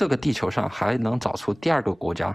这个地球上还能找出第二个国家，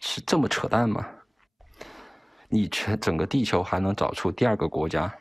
是这么扯淡吗？你全整个地球还能找出第二个国家、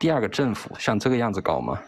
第二个政府像这个样子搞吗？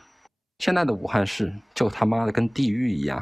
现在的武汉市就他妈的跟地狱一样，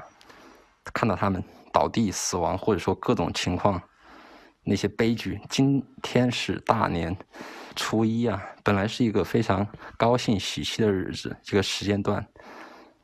看到他们倒地死亡或者说各种情况，那些悲剧。今天是大年初一啊，本来是一个非常高兴喜气的日子，这个时间段，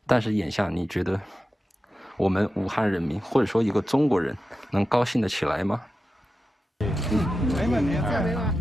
但是眼下你觉得我们武汉人民或者说一个中国人能高兴得起来吗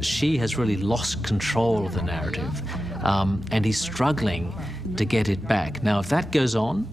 ？Xi has really lost control of the narrative, um, and he's struggling to get it back. Now, if that goes on,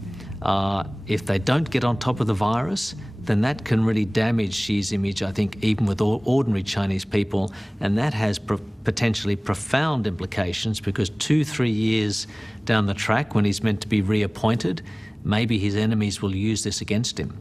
uh, if they don't get on top of the virus, then that can really damage Xi's image, I think, even with ordinary Chinese people. And that has pro potentially profound implications because two, three years down the track, when he's meant to be reappointed, maybe his enemies will use this against him.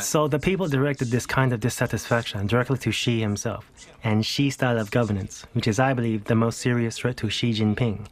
So the people directed this kind of dissatisfaction directly to Xi himself and Xi's style of governance, which is, I believe, the most serious threat to Xi Jinping.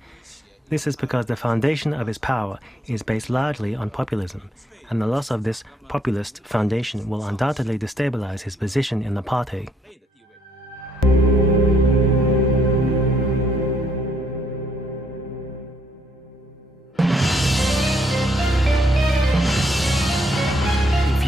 This is because the foundation of his power is based largely on populism, and the loss of this populist foundation will undoubtedly destabilize his position in the party.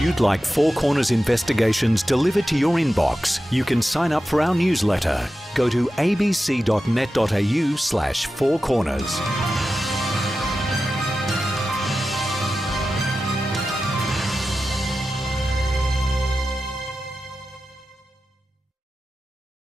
You'd like Four Corners investigations delivered to your inbox, you can sign up for our newsletter. Go to abc.net.au slash four corners.